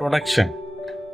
production.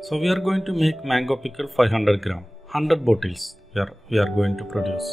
So we are going to make mango pickle 500 gram, 100 bottles we are, we are going to produce.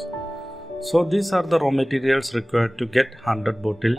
So these are the raw materials required to get 100 bottle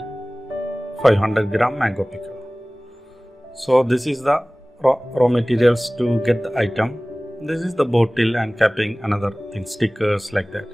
500 gram mango pickle. So this is the raw, raw materials to get the item. This is the bottle and capping another thing, stickers like that.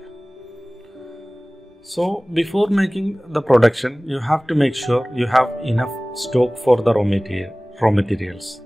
So before making the production, you have to make sure you have enough stock for the raw material raw materials.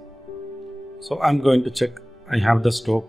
So I'm going to check I have the stock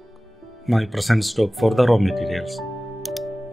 my present stock for the raw materials.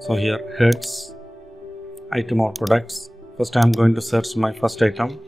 So here heads item or products. First I'm going to search my first item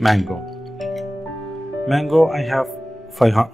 mango. Mango I have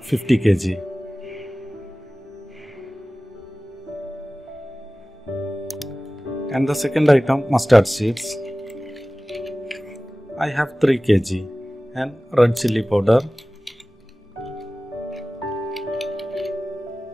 50 kg. And the second item mustard seeds. I have 3 kg and red chili powder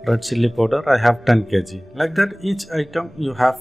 red chili powder I have 10 kg. Like that each item you have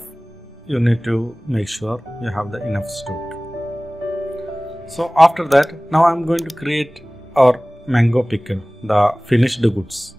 you need to make sure you have the enough stock. So after that now I'm going to create our mango pickle the finished goods.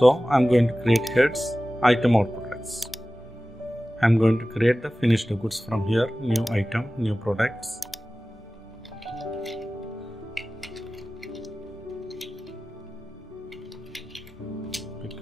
So I'm going to create heads item or products. I'm going to create the finished goods from here new item new products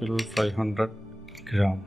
pickle 500 gram.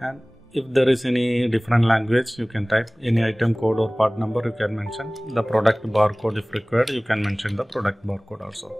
And if there is any different language you can type any item code or part number you can mention. The product barcode if required you can mention the product barcode also.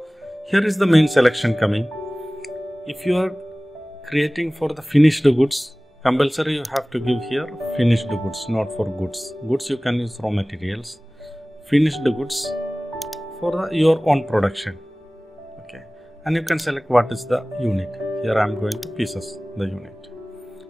Here is the main selection coming. If you are creating for the finished goods compulsory you have to give here finished goods not for goods. Goods you can use raw materials. Finished goods for the, your own production and you can select what is the unit. Here i am going to pieces the unit.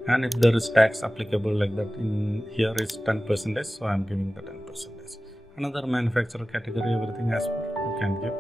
And if there is tax applicable like that in here is 10 percentage so i am giving the 10 percentage. Another manufacturer category everything as per you can give.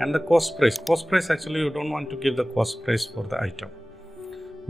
And the cost price. Cost price actually you don't want to give the cost price for the item.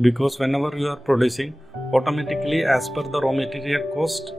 Because whenever you are producing automatically as per the raw material cost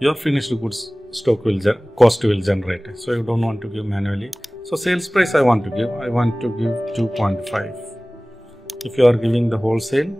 your finished goods stock will cost will generate. So you don't want to give manually. So sales price i want to give. I want to give 2.5 if you are giving the wholesale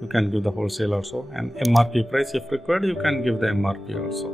you can give the wholesale also. And mrp price if required you can give the mrp also.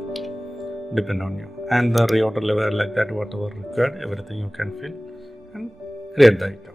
Depend on you. And the reorder level like that whatever required everything you can fill and create the item.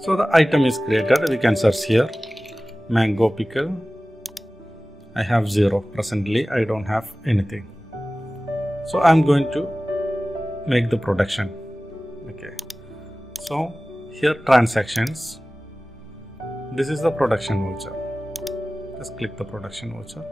So the item is created. We can search here. Mango pickle I have 0 presently I don't have anything. So I'm going to make the production. Okay. So here transactions. This is the production voucher. Just click the production voucher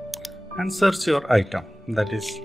and search your item. That is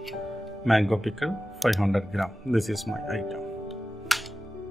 mango pickle 500 gram. This is my item.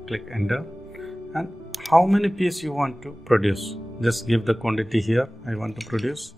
Click enter. And how many pieces you want to produce? Just give the quantity here. I want to produce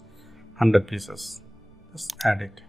100 pieces. Just add it.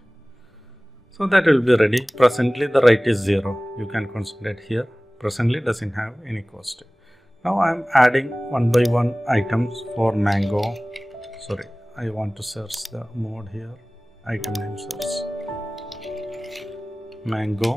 So that will be ready. Presently the rate is 0 you can concentrate here. Presently doesn't have any cost. Now I am adding one by one items for mango. Sorry I want to search the mode here. Item name search. Mango.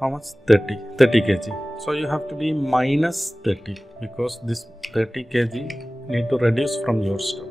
How much? 30 30 kg. So you have to be minus 30 because this 30 kg need to reduce from your stock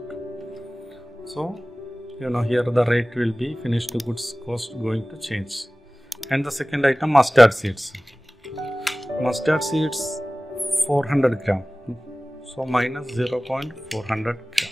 so you know here the rate will be finished goods cost going to change. And the second item mustard seeds. Mustard seeds 400 gram. So minus 0.400 gram.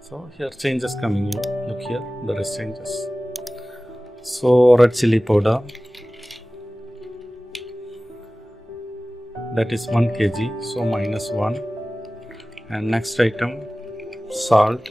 So here changes coming you look here there is changes. So red chili powder. That is 1 kg. So minus 1 and next item salt.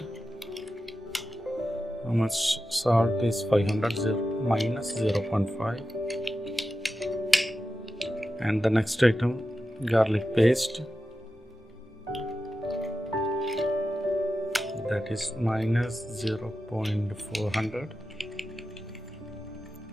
How much salt is 500 zero, minus 0.5 and the next item garlic paste. That is minus 0.400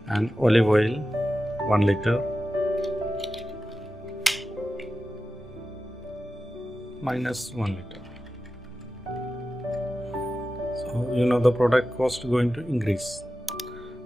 and olive oil 1 liter. Minus 1 liter you know the product cost going to increase.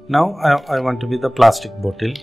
Now I, I want to be the plastic bottle.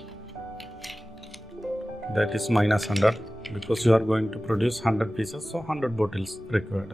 That is minus 100 because you are going to produce 100 pieces so 100 bottles required.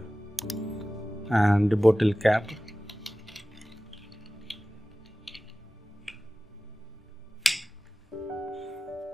And the bottle cap.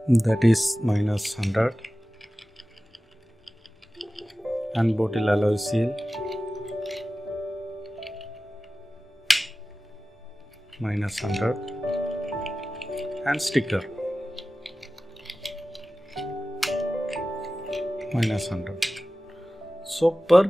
That is minus 100 and bottle alloy seal minus 100 and sticker. Minus 100 so per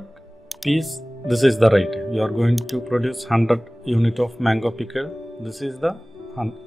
piece this is the rate. You are going to produce 100 unit of mango pickle. This is the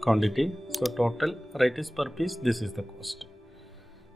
quantity. So total rate is per piece. This is the cost.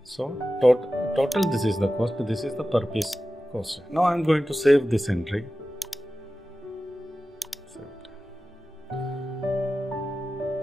So tot total this is the cost. This is the per piece cost. Now i'm going to save this entry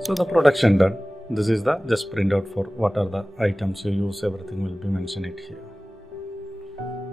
so the production done. This is the just printout for what are the items you use everything will be mentioned it here.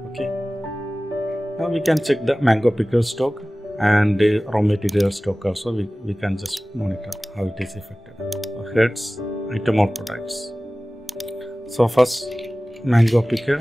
Okay. Now we can check the mango pickle stock and the raw material stock also. We, we can just monitor how it is affected. Heads item or products. So first mango pickle.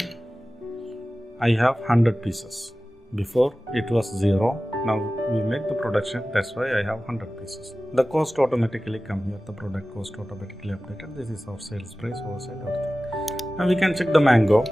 I have 100 pieces before it was zero. Now we make the production. That's why i have 100 pieces. The cost automatically come here. The product cost automatically updated. This is our sales price wholesale everything. Now we can check the mango.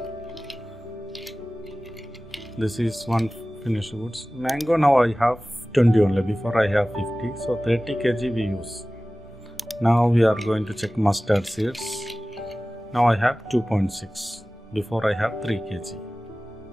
This is one finished goods mango now i have 20 only. Before i have 50 so 30 kg we use. Now we are going to check mustard seeds. Now i have 2.6 before i have 3 kg.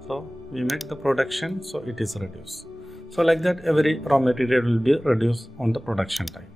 So we make the production so it is reduced. So like that every raw material will be reduced on the production time.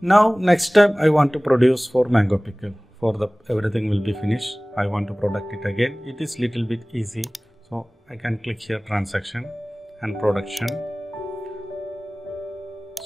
Now next time i want to produce for mango pickle. For the everything will be finished i want to product it again. It is little bit easy so i can click here transaction and production.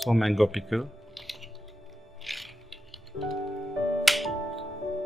So mango pickle.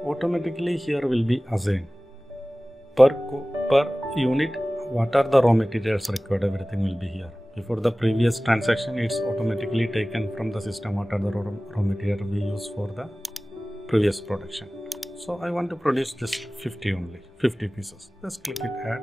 Automatically here will be assigned per per unit what are the raw materials required? Everything will be here. Before the previous transaction it's automatically taken from the system. What are the raw, material we use for the previous production? So i want to produce this 50 only 50 pieces. Just click it add.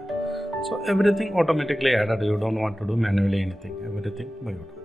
So everything automatically added. You don't want to do manually anything. Everything by auto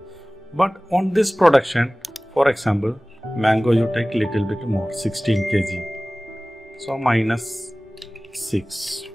but on this production for example mango you take little bit more 16 kg. So minus 6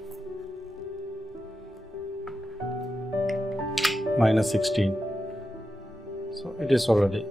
minus 16 so it is already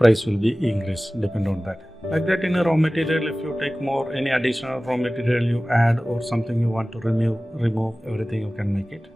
price will be increased depend on that. Like that in a raw material if you take more any additional raw material you add or something you want to remove remove everything you can make it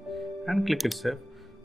and click it save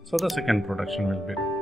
so the second production will be done.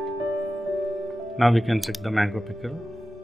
Now we can check the mango pickle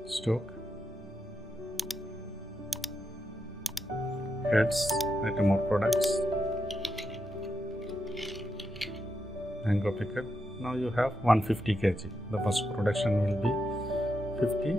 stock. Heads item of products now you have 150 kg. The first production will be 50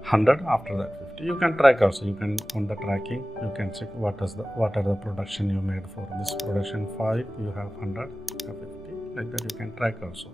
100 after that 50 you can track also. You can on the tracking you can check what is the what are the production you made for this production. 5 you have 100 you have 50 like that you can track also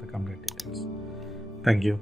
the complete details. Thank you.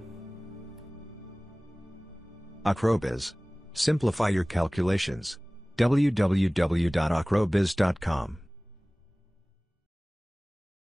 AccroBIZ. Simplify your calculations. www.accrobiz.com